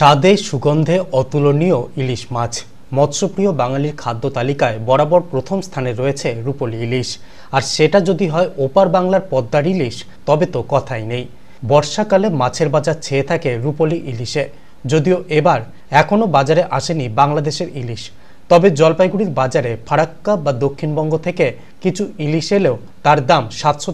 স্বাদে, সুগন্ধে অতুলনীয় ইলিশ মাছ। মৎস্যপ্রিয় বাঙালির খাদ্য তালিকায় বরাবর প্রথম স্থানে রয়েছে রূপলি ইলিশ। আর সেটা যদি হয় ওপার বাংলার পদ্মার ইলিশ, তবে তো কথাই নেই। বর্ষাকালে মাছের বাজার ছেয়ে থাকে রূপলি ইলিশে। যদিও এবার এখনও বাজারে আসেনি বাংলাদেশের ইলিশ। তবে জলপাইগুড়ির বাজারে ফারাক্কা বা দক্ষিণবঙ্গ থেকে কিছু ইলিশ এলেও তার দাম সাতশো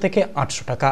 থেকে আটশো টাকা।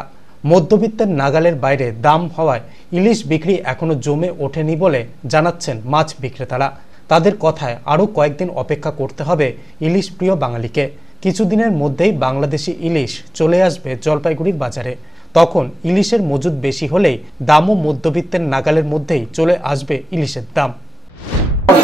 মধ্যবিত্তের নাগালের বাইরে দাম হওয়ায় ইলিশ বিক্রি এখনও জমে ওঠেনি বলে জানাচ্ছেন মাছ বিক্রেতারা। তাদের কথায় আরও কয়েকদিন অপেক্ষা করতে হবে ইলিশ প্রিয় বাঙালিকে। কিছুদিনের মধ্যেই বাংলাদেশি ইলিশ চলে আসবে জলপাইগুড়ির বাজারে। তখন ইলিশের মজুদ বেশি হলেই দামও মধ্যবিত্তের নাগালের মধ্যেই চলে আসবে ইলিশের দাম।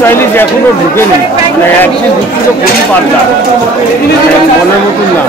চাইলিশ এখনও ঢুকেনি। একদিন ঢুকছিল খুবই পাল্টা মনের মতন না।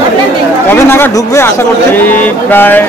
কবে নাগাদ ঢুকবে আশা করছেন? এই প্রায়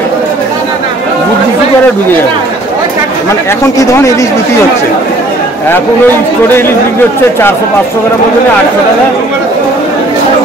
বুদ্ধি করে ঢুকে যাবে। মানে এখন কি ধরনের ইলিশ বিক্রি হচ্ছে? এখন ওই স্টোরে ইলিশ বিক্রি হচ্ছে চারশো পাঁচশো গ্রাম ওজনে আটশো টাকা।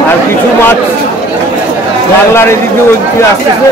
আর কিছু মাছ বাংলার এদিকে ওই দিকে আসতেছে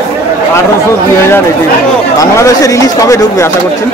আঠারোশো দুই হাজার এদিকে। বাংলাদেশের ইলিশ কবে ঢুকবে আশা করছেন?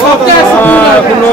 এখনও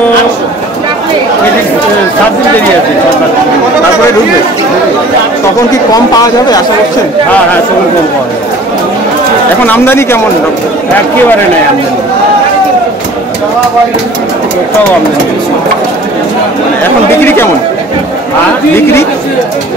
সাত দিন দেরি আছে তারপরে ঢুকবে? তখন কি কম পাওয়া যাবে আশা করছেন? হ্যাঁ হ্যাঁ সবুজ কম পাওয়া যাবে। এখন আমদানি কেমন? একেবারে নেই আমদানি। এখন বিক্রি কেমন? হ্যাঁ? বিক্রি?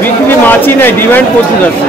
বিক্রি মাছই নেই ডিমান্ড প্রচুর আছে।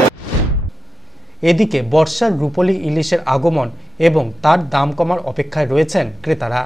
এদিকে বর্ষার রূপলি ইলিশের আগমন এবং তার দাম কমার অপেক্ষায় রয়েছেন ক্রেতারা।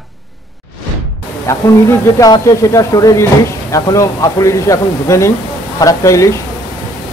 এখন ইলিশ যেটা আছে সেটা স্টোরের ইলিশ। এখনও আসল ইলিশ এখন ঢুকে নেই ফারাক্কা ইলিশ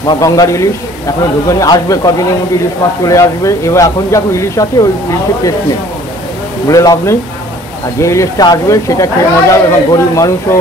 বা গঙ্গার ইলিশ এখনও ঢুকে নেই আসবে কদিনের মধ্যে ইলিশ মাছ চলে আসবে। এবার এখন যে এখন ইলিশ আছে ওই ইলিশের টেস্ট নেই। বলে লাভ নেই। আর যে ইলিশটা আসবে সেটা খেয়ে মজা এবং গরিব মানুষও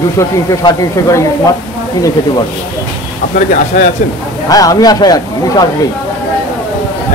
দুশো তিনশো সাড়ে তিনশো করে ইলিশ মাছ কিনে খেতে পারবে। আপনারা কি আশায় আছেন? হ্যাঁ আমি আশায় আছি ইলিশ আসবেই।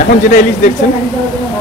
এখন যেটা ইলিশ দেখছেন?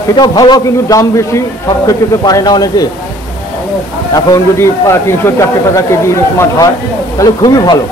সেটাও ভালো কিন্তু দাম বেশি সব ক্ষেত্রে পারে না অনেকে। এখন যদি তিনশো চারশো টাকা কেজি ইলিশ মাছ হয় তাহলে খুবই ভালো।